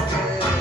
Thank you.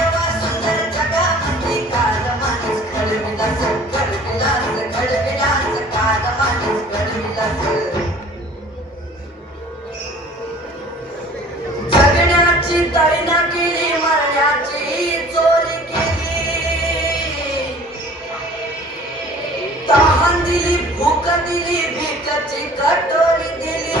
दिली भूक दिली भीकची कटोरी दिली.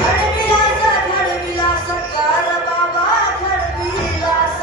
घडविलास घडविलास कार बाबा घडविलास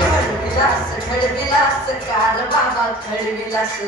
घडविलास घडविलास कार बाबा घडविलास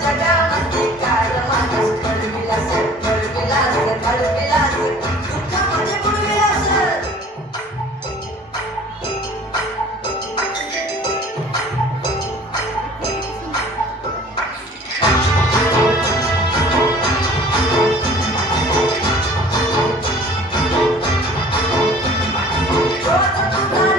जगामध्ये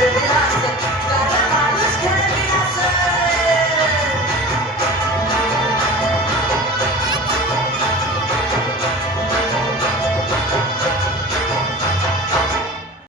Obrigada.